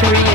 Three.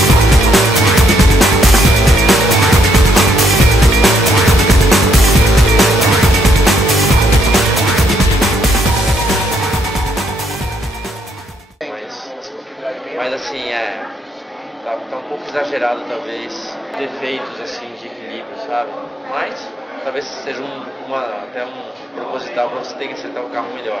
Um exagerado talvez. Defeitos assim de equilíbrio, sabe? Mas talvez seja um, uma, até um proposital para você ter que acertar o carro melhor.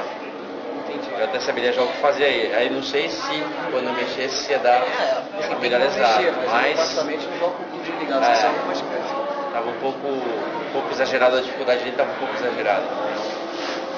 Entendi. Eu até saberia já o que fazer aí. Aí não sei se quando eu mexesse ia dar É, a melhor exato, mexer, mas, basicamente não com tudo desligado, É. só são algumas coisas. tava um pouco, um pouco exagerado, a dificuldade dele tava um pouco exagerada.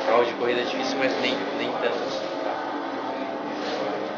Carro de corrida é difícil, mas nem, nem tanto. assim.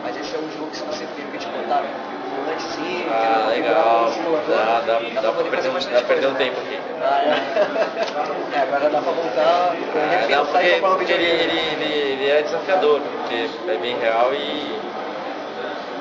Mas esse é um jogo que se você tem que te botar um volantezinho, Ah, que simulador, Dá, dá, dá, pra poder perder, um- dá perder um tempo aqui. Ah, é. é, agora dá pra voltar. É, repensar porque, porque ele, ele, ele, ele é desafiador, porque é bem real e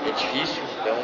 é difícil, então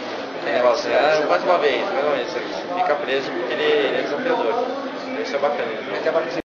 É, ah, é mais uma vez, mais uma vez, você fica preso porque ele, ele é desafiador. Isso é bacana. Agora